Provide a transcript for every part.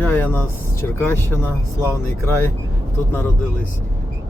Зустрічає нас Черкащина, славний край. Тут народились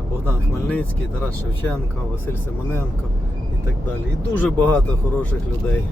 Богдан Хмельницький, Тарас Шевченко, Василь Симоненко і так далі. І дуже багато хороших людей.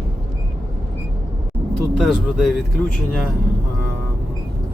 Тут теж людей відключення.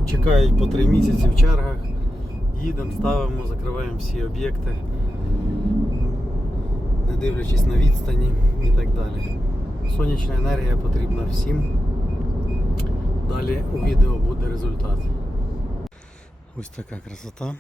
Чекають по три місяці в чергах. Їдемо, ставимо, закриваємо всі об'єкти, не дивлячись на відстані і так далі. Сонячна енергія потрібна всім. Далі у відео буде результат. Ось така красота.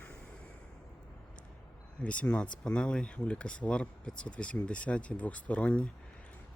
18 панелей, Уліка Solar 580 двохсторонні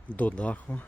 до даху.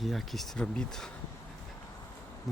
Якість робіт.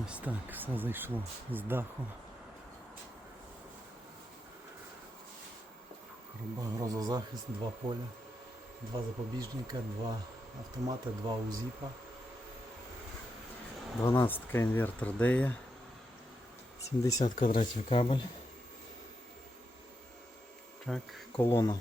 Ось так, все зайшло з даху. Груба грозозахист, два поля, два запобіжника, два автомати, два УЗІПа. 12 інвертор DEA. 70 квадратів кабель. Так, колона.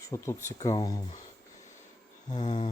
Що тут цікавого?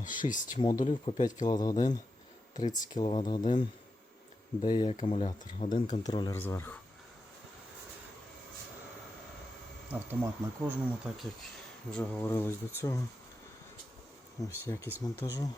6 модулів по 5 кВт годин, 30 кВт годин, де є акумулятор, один контролер зверху. Автомат на кожному, так як вже говорилось до цього. Ось якість монтажу.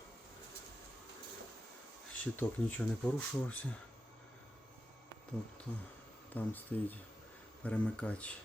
Щиток нічого не порушувався. Тобто там стоїть перемикач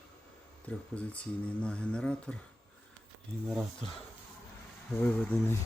трьохпозиційний на генератор. Генератор виведений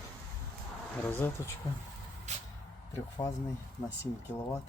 розеточка. Трьохфазний на 7 кВт.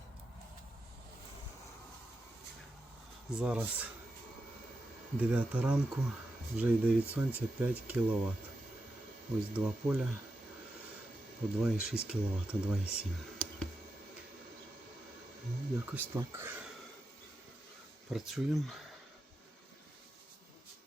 Зараз 9 ранку, вже йде від сонця 5 кВт. Ось два поля по 2,6 кВт, 2,7. Ну, якось так. Працюємо.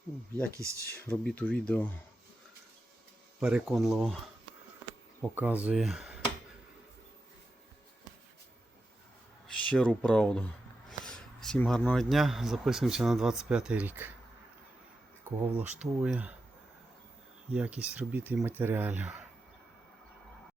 Ну, Якість робіт у відео переконливо показує щиру правду. Всім гарного дня, записуємося на 25 рік. Кого влаштовує якість робіт і матеріалів.